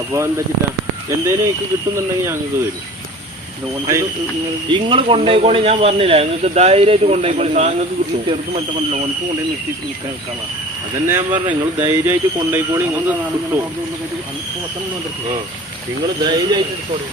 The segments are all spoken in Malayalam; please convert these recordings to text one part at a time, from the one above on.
അപ്പൊ എന്താ ചിട്ടാ? എന്തേലും എനിക്ക് കിട്ടുന്നുണ്ടെങ്കിൽ ഞങ്ങൾക്ക് തരും. നിങ്ങൾ കൊണ്ടേക്കോണി ഞാൻ പറഞ്ഞില്ല? നിങ്ങൾക്ക് ധൈര്യമായിട്ട് കൊണ്ടേക്കോണി നിങ്ങൾക്ക് കിട്ടും. ചെറുത് മറ്റേ ഓനക്ക് കൊണ്ടുപോയി നിർത്തിയിട്ട് നിൽക്കാൻ അത് അതന്നെ ഞാൻ പറഞ്ഞു നിങ്ങൾ ധൈര്യമായിട്ട് കൊണ്ടേക്കോണി നിങ്ങൾക്ക് കിട്ടും. നിങ്ങൾ ധൈര്യമായിട്ട് എടുത്തോളി.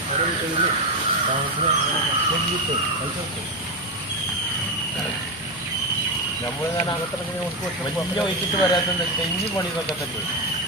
വലിയ വൈകിട്ട് വരാത്ത തെങ്ങി പണിതൊക്കെ തന്നെ.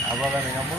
അപ്പൊ അതാണ് നമ്മൾ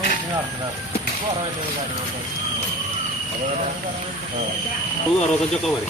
അറുപത്തഞ്ചൊക്കെ വരെ.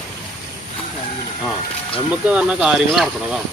ആ നമുക്ക് പറഞ്ഞ കാര്യങ്ങൾ നടക്കണം കാണാം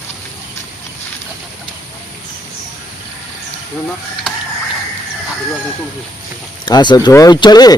ആ ചോദിച്ചോളി.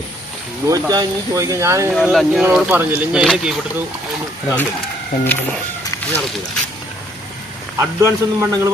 ചോദിച്ചാൽ ഇനി ചോദിക്കാം ഞാൻ നിങ്ങളോട് പറഞ്ഞില്ല കീപ്പിട്ടിട്ട് നടക്കൂല. അഡ്വാൻസ് ഒന്നും വേണ്ട നിങ്ങൾ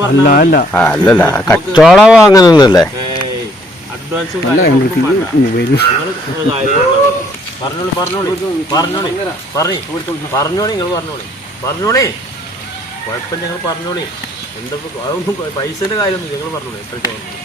അല്ലല്ല കച്ചവടം അങ്ങനെയൊന്നുമല്ലേ അഡ്വാൻസും പറഞ്ഞോളി. പറഞ്ഞോളി പറഞ്ഞോളി പറഞ്ഞു. പറഞ്ഞോളി നിങ്ങൾ പറഞ്ഞോളി. പറഞ്ഞോളി. കുഴപ്പമില്ല നിങ്ങൾ പറഞ്ഞോളി. എന്താ അതൊന്നും പൈസയുടെ കാര്യമൊന്നും ഞങ്ങൾ പറഞ്ഞോളി. എത്രയ്ക്ക് പറഞ്ഞു.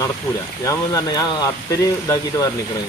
നടക്കൂല. ഞാൻ പറഞ്ഞ ഞാൻ അത്തരി ഇതാക്കിയിട്ട് പറഞ്ഞിക്കണേ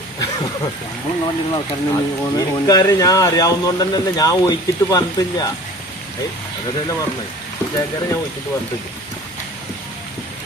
ഇക്കാര്യം ഞാൻ അറിയാവുന്നോണ്ട് തന്നെ ഞാൻ ഒഴിച്ചിട്ട് പറഞ്ഞിട്ടില്ല. ഏയ് അതല്ലേ പറഞ്ഞേ ഞാൻ ഒഴിച്ചിട്ട് പറഞ്ഞിട്ടില്ല.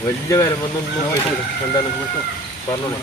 വലിയ വരമ്പൊന്നും എന്താണ് പറഞ്ഞോളൂ.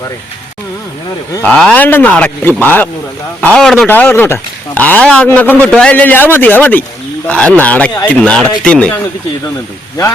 പറയും. ആണ്ട് നടക്കും. ആ ആ ആ ആ അങ്ങക്കും കിട്ടും ആ, ഇല്ല ഇല്ല അത് മതി ആ മതി. ആ നടക്കി നടത്തിന്ന്. ആ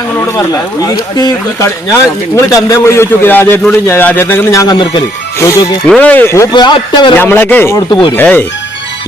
നമ്മളൊക്കെ കൊടുത്തു പോരും. ഏയ്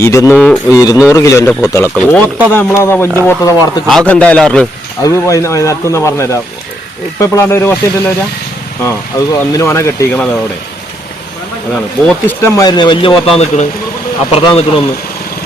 ഇരുന്നൂ ഇരുന്നൂറ് കിലോന്റെ പൂത്തളക്കം പോത്തത നമ്മളാ വലിയ പോത്തത വാർത്ത ആൾക്ക് എന്തായാലും അറിഞ്ഞു. അത് വൈകുന്നേരത്തുനിന്ന് പറഞ്ഞുതരാം. ഇപ്പൊ എപ്പോഴാണ് ഒരു വർഷമായിട്ടല്ലേ വരാ ആ അത് അന്നിന് വേണേ കെട്ടിക്കണത് അവിടെ. അതാണ്. പോത്ത് ഇഷ്ടമായിരുന്നേ വലിയ പോത്താണ് നിൽക്കണ് അപ്പുറത്താ നിൽക്കണമെന്ന്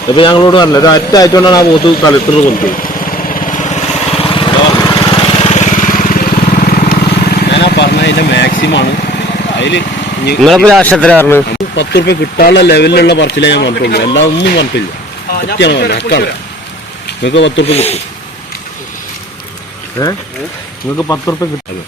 ഇപ്പൊ ഞങ്ങളോട് പറഞ്ഞില്ല ഒരു അറ്റ ആയിക്കൊണ്ടാണ് ആ പോത്ത് കളിക്കുന്നത് കൊണ്ടുപോയി. ഞാനാ പറഞ്ഞ പത്ത് റുപ്യ കിട്ടാനുള്ള ലെവലിലുള്ള പറച്ചിലേ ഞാൻ പറഞ്ഞിട്ടുള്ളൂ. എല്ലാം ഒന്നും പറഞ്ഞിട്ടില്ല. സത്യമാണ് നിങ്ങൾക്ക് പത്ത് റുപ്യ കിട്ടും. ഏ? നിങ്ങൾക്ക് പത്ത് റുപ്യ കിട്ടും.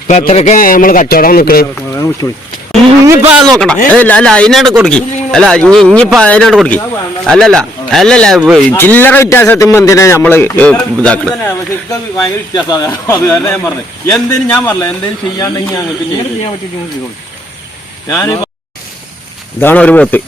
ഇപ്പൊ അത്രയ്ക്ക് നമ്മൾ കച്ചവടം ഇനിയിപ്പോ നോക്കണ്ട. അല്ല അല്ല അതിനായിട്ട് കൊടുക്കി. അല്ല ഇനി ഇനിയിപ്പോ അതിനായിട്ട് കൊടുക്കി. അല്ലല്ല അല്ലല്ല ചില്ലറ വ്യത്യാസത്തിന് എന്തിനാ നമ്മൾ ഇതാക്കണം ഞാൻ ഇതാണ് ഒരു പോത്ത്.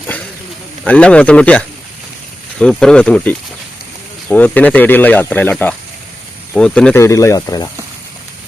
നല്ല പോത്തുംകുട്ടിയാ സൂപ്പർ പോത്തുംകുട്ടി പോത്തിനെ തേടിയുള്ള യാത്രയിലാട്ടാ പോത്തിനെ തേടിയുള്ള യാത്രയല്ല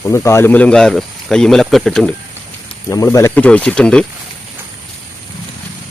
ഒന്ന് കാലുമലും കയ്യുമലൊക്കെ ഇട്ടിട്ടുണ്ട്. നമ്മൾ വിലക്ക് ചോദിച്ചിട്ടുണ്ട്.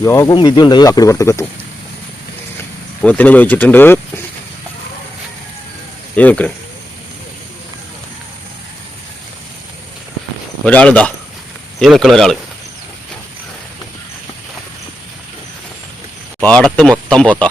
യോഗവും വിധി ഉണ്ടെങ്കിൽ അക്കടി പുറത്തേക്ക് എത്തും. പോത്തിനെ ചോദിച്ചിട്ടുണ്ട്. ഈ നിൽക്കണേ ഒരാളിതാ ഈ നിൽക്കണ ഒരാൾ. പാടത്ത് മൊത്തം പോത്താ.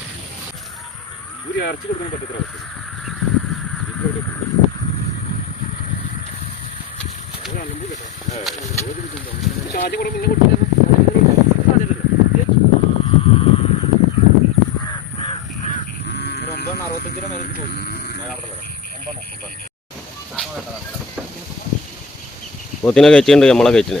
പോത്തിനെ കയറ്റിയിട്ടുണ്ട് നമ്മളെ കയറ്റിന്.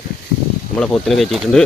നമ്മളെ പൊത്തിനെ കയറ്റിയിട്ടുണ്ട്.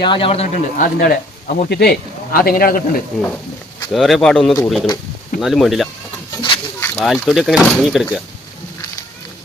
ഞാൻ അവിടെ ആ ആ ഒന്ന് തൂറിയിരിക്കണം. എന്നാലും വേണ്ടില്ല. പാൽത്തൊടിയൊക്കെ ഇങ്ങനെ തൂങ്ങി കിടക്കുക.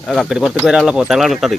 ആ കക്കടി പുറത്തേക്ക് വരാനുള്ള പോത്തകളാണ് ഇട്ടത്.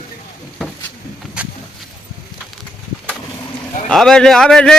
ആ പേര് ആ പേര്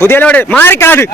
പുതിയ ലോഡ്. മാറിക്കാട്.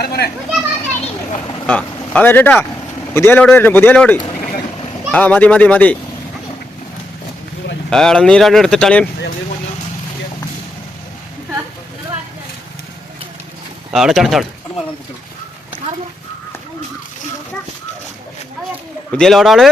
ആ ആ വരട്ടാ പുതിയ ലോഡ് വരുന്നു പുതിയ ലോഡ്. ആ മതി മതി മതി. ഇളനീരാണ് എടുത്തിട്ടാണ് അവിടെ ചടച്ചാട് പുതിയ ലോഡാണ്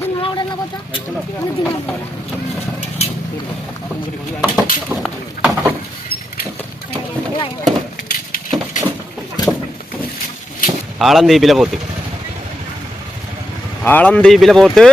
നിങ്ങളവിടെ ഉള്ള കൊത്ത? ഇത് തിന്നാൻ പോരാ. ആളം ദ്വീപിലെ പോത്ത്. ആളം ദ്വീപിലെ പോത്ത്.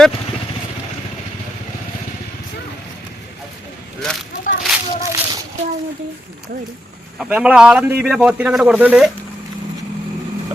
അപ്പൊ നമ്മൾ ആളം ദ്വീപിലെ പോത്തിന് അങ്ങോട്ട് കൊടുത്തിട്ടുണ്ട്.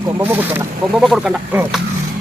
കൊമ്പമ്മ കൊടുക്കണ്ട കൊമ്പമ്മ കൊടുക്കണ്ട.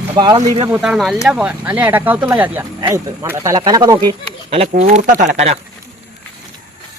അപ്പൊ ആളം ദ്വീപിലെ പോത്താണ് നല്ല നല്ല ഇടക്കാവത്തുള്ള ജാതിയാ. ഏയ് ഇത് തലക്കനൊക്കെ നോക്കി. നല്ല കൂർത്ത തലക്കന.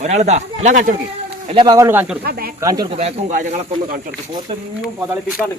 ഒരാളിതാ എല്ലാം കാണിച്ചു കൊടുക്കി. എല്ലാ ഭാഗവും കാണിച്ചു കൊടുക്കും. കാണിച്ചു കൊടുക്കും. ബാക്കും കാര്യങ്ങളൊക്കെ ഒന്ന് കാണിച്ചു കൊടുക്കും. പോത്തൊന്നും പൊതളിപ്പിക്കാണ്ട്.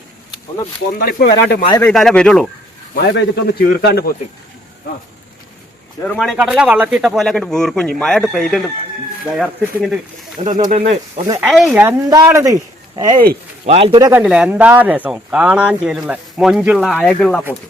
ഒന്ന് പൊന്തളിപ്പ് വരാണ്ട് മഴ പെയ്താലേ വരുള്ളൂ. മഴ പെയ്തിട്ടൊന്ന് ചീർക്കാണ്ട് പോത്ത്. ആ. ചെറുമണി കടല വള്ളത്തിട്ട പോലെ അങ്ങോട്ട് വീർക്കും ചെയ്യും മഴ പെയ്തുണ്ട് വിയർത്തിട്ട് ഒന്ന് ഒന്ന് ഏയ് എന്താണിത്? ഏയ് വാൽത്തൂരെ കണ്ടില്ല? എന്താ രസം? കാണാൻ ചേലുള്ള മൊഞ്ചുള്ള അയകുള്ള പോത്ത്.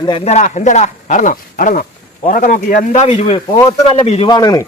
എന്താ എന്തരാ എന്തരാ അടന്നോ അടന്നോ. ഉറക്കെ നോക്കി എന്താ വിരിവ്? പോത്ത് നല്ല വിരിവാണെന്ന്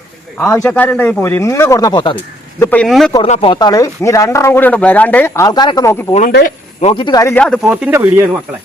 ആവശ്യക്കാരുണ്ടെങ്കിൽ പോര്. ഇന്ന് കൊടുന്ന പോത്തത് ഇതിപ്പോ ഇന്ന് കൊടുന്ന പോത്താണ് ഇനി രണ്ടെണ്ണം കൂടി ഉണ്ട്. വരാണ്ട് ആൾക്കാരൊക്കെ നോക്കി പോണുണ്ട്. നോക്കിയിട്ട് കാര്യമില്ല. അത് പോത്തിന്റെ വീടിയാണ് മക്കളെ.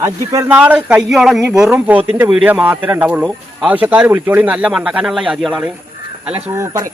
അജിപ്പെരുന്നാൾ കയ്യോളം ഇനി വെറും പോത്തിന്റെ വീഡിയോ മാത്രമേ ഉണ്ടാവുള്ളൂ. ആവശ്യക്കാർ വിളിച്ചോളി. നല്ല മണ്ടക്കാനുള്ള ജാതികളാണ്. അല്ല സൂപ്പർ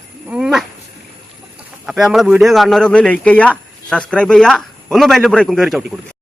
അപ്പൊ നമ്മളെ വീഡിയോ കാണുന്നവരൊന്ന് ലൈക്ക് ചെയ്യുക സബ്സ്ക്രൈബ് ചെയ്യുക ഒന്ന് ബെല്ല് ബ്രേക്കും കയറി ചവിട്ടി കൊടുക്കുക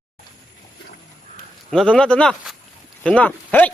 തിന്നാ തിന്നാ തിന്നാ. തിന്നാ. ഹേയ്.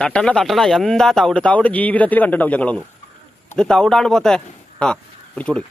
തട്ടണ തട്ടണ. എന്താ തവിട്? തവിട് ജീവിതത്തിൽ കണ്ടിട്ടുണ്ടാവും ഞങ്ങളൊന്നും ഇത് തവിടാണ് പോത്തെ. ആ പിടിച്ചോട് ഏ, ഏ,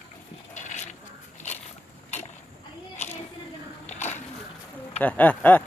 ഏ.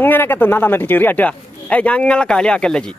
ഇങ്ങനൊക്കെ തിന്നാൻ തന്നിട്ട് ചെറിയാട്ടുക ഏ ഞങ്ങളെ കളിയാക്കല്ലേ ജി.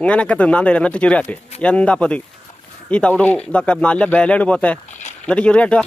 ഇങ്ങനൊക്കെ തിന്നാൻ തരും. എന്നിട്ട് ചെറിയാട്ട് എന്താ ഇത് ഈ തവിടും ഇതൊക്കെ നല്ല വിലയാണ് പോത്തെ. എന്നിട്ട് ചെറിയാട്ടുക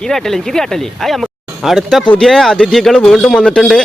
ചിരിയാട്ടല്ലേ ചിരിയാട്ടല്ലേ നമുക്ക് അടുത്ത പുതിയ അതിഥികൾ വീണ്ടും വന്നിട്ടുണ്ട്.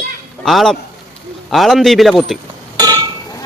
ആളം ആളം ദ്വീപിലെ പോത്ത്.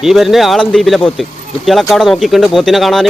ഈ വരുന്ന ആളം ദ്വീപിലെ പോത്ത്. കുട്ടികളൊക്കെ അവിടെ നോക്കിക്കൊണ്ട് പോത്തിനെ കാണാൻ.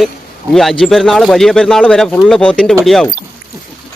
ഇനി അജി പെരുന്നാൾ വലിയ പെരുന്നാൾ വരെ ഫുള്ള് പോത്തിന്റെ വീഡിയോ ആവും.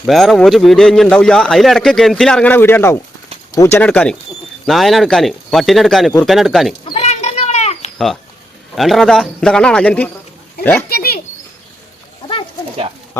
വേറെ ഒരു വീഡിയോ ഇനി ഉണ്ടാവില്ല. അതിലിടയ്ക്ക് കിണറ്റിൽ ഇറങ്ങണ വീഡിയോ ഉണ്ടാവും. പൂച്ചനെടുക്കാൻ നായനെടുക്കാൻ പട്ടിനെടുക്കാൻ കുറുക്കനെടുക്കാൻ ആ രണ്ടെണ്ണതാ എന്താ കണ്ണാണോ എനിക്ക് ഏ.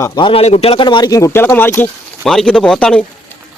ആ മാറിനാളെ കുട്ടികളൊക്കെ മാറിക്കും കുട്ടികളൊക്കെ മാറിക്കും. മാറിക്കും ഇത് പോത്താണ്.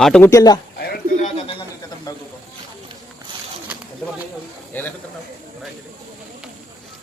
ആട്ടുംകുട്ടിയല്ല.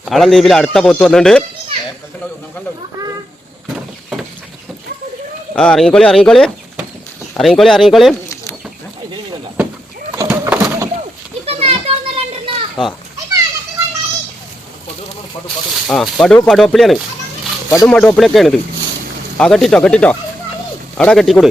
ആളം ലീവിൽ അടുത്ത പോത്ത് വന്നിട്ടുണ്ട്. ആ ഇറങ്ങിക്കോളി ഇറങ്ങിക്കോളി. ഇറങ്ങിക്കോളി ഇറങ്ങിക്കോളി. ആ. ആ പടു പടുവപ്പിളിയാണ് പടും പടുവപ്പിളിയൊക്കെയാണ് ഇത് ആ കെട്ടിട്ടോ കെട്ടിട്ടോ. അവിടെ കെട്ടിക്കൊടു.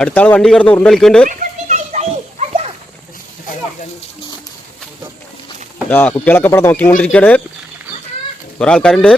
അടുത്ത ആൾ വണ്ടി കിടന്ന് ഉരുണ്ടളിക്കുന്നുണ്ട് ആ കുട്ടികളൊക്കെ ഇവിടെ നോക്കിക്കൊണ്ടിരിക്കുകയാണ് കുറേ ആൾക്കാരുണ്ട്.